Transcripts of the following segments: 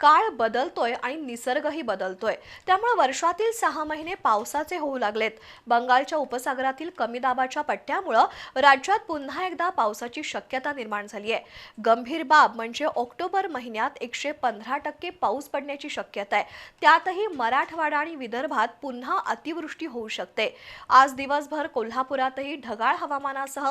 काळ बदलतोय आणि निसर्गही बदलतोय. त्यामुळे वर्षातील सहा महिने पावसाचे होऊ लागलेत. बंगालच्या उपसागरातील कमी दाबाच्या पट्ट्यामुळं राज्यात पुन्हा एकदा पावसाची शक्यता निर्माण झाली आहे गंभीर बाब म्हणजे ऑक्टोबर महिन्यात एकशे पंधरा टक्के पाऊस पडण्याची शक्यता आहे त्यातही मराठवाडा आणि विदर्भात पुन्हा अतिवृष्टी होऊ शकते. आज दिवसभर कोल्हापुरातही ढगाळ हवामानासह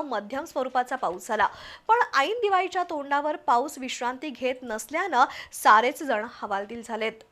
मध्यम स्वरूपाचा पाऊस झाला. पण ऐन दिवाळीच्या तोंडावर पाऊस विश्रांती घेत नसल्यानं सारेच जण हवालदिल झालेत.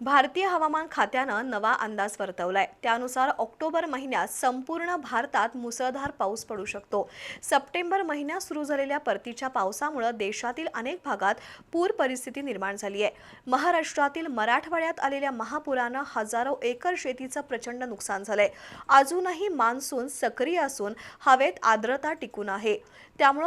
भारतीय हवामान खात्यानं नवा अंदाज वर्तवलाय. त्यानुसार ऑक्टोबर महिन्यात संपूर्ण भारतात मुसळधार पाऊस पडू शकतो. सप्टेंबर महिन्यात सुरू झालेल्या परतीच्या पावसामुळे देशातील अनेक भागात पूर परिस्थिती निर्माण झाली आहे. महाराष्ट्रातील मराठवाड्यात आलेल्या महापुरानं हजारो एकर शेतीचं प्रचंड नुकसान झालंय. अजूनही मान्सून सक्रिय असून हवेत आर्द्रता टिकून आहे. त्यामुळे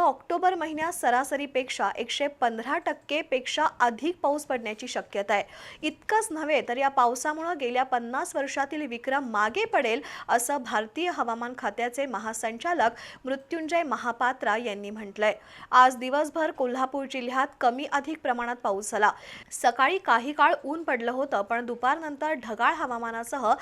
ऑक्टोबर महिन्यात सरासरीपेक्षा एकशे पंधरा टक्केपेक्षा अधिक पाऊस पडण्याची शक्यता आहे. इतकंच नव्हे तर या पावसामुळे गेल्या पन्नास वर्षातील विक्रम मागे पडेल असं भारतीय हवामान खात्याचे महासंचालक मृत्युंजय महापात्रा यांनी म्हटलंय. आज दिवसभर कोल्हापूर जिल्ह्यात कमी अधिक प्रमाणात पाऊस झाला. सकाळी काही काळ ऊन पडलं होतं पण दुपारनंतर ढगाळ हवामानासह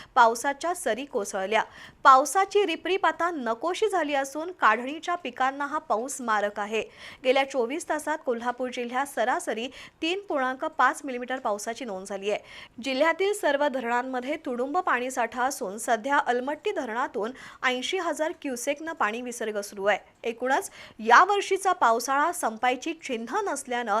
पावसाच्या सरी कोसळल्या. पावसाची रिपरीप आता नकोशी झाली असून काढणीच्या पिकांना हा पाऊस मारक आहे. गेल्या चोवीस तासात कोल्हापूर जिल्ह्यात सरासरी तीन पूर्णांक पाच मिलीमीटर पावसाची नोंद झाली आहे. जिल्ह्यातील सर्व धरणांमध्ये तुडुंब पाणीसाठा असून सध्या अलमट्टी धरणातून ऐंशी हजार क्युसेकनं पाणी विसर्ग सुरू आहे. एकूणच या वर्षीचा पावसाळा संपायची चिन्ह नसल्यानं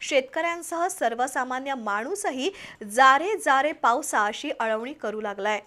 शेतकऱ्यांसह सर्वसामान्य माणूसही जारे जारे पावसा अशी अळवणी करू लागलाय.